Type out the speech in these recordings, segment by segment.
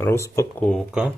Розпаковка.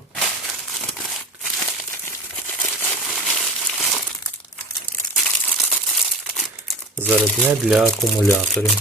Зарядне для акумуляторів.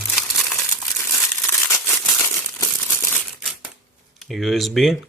USB.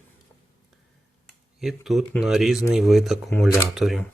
І тут на різний вид акумуляторів.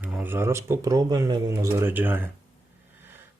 Ну, зараз попробуємо, як воно заряджає.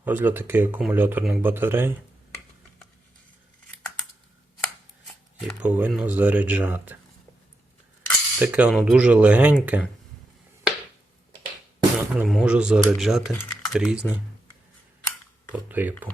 Ось для таких акумуляторних батарей. І повинно заряджати. Таке воно дуже легеньке, але може заряджати різні по типу.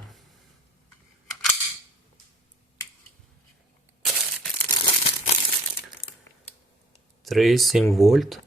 Три сім вольт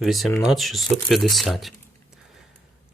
18650.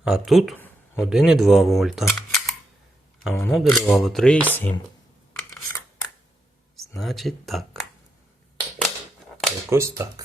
А тут 1,2 вольта. А воно б давало 3,7. Значить так. Якось так.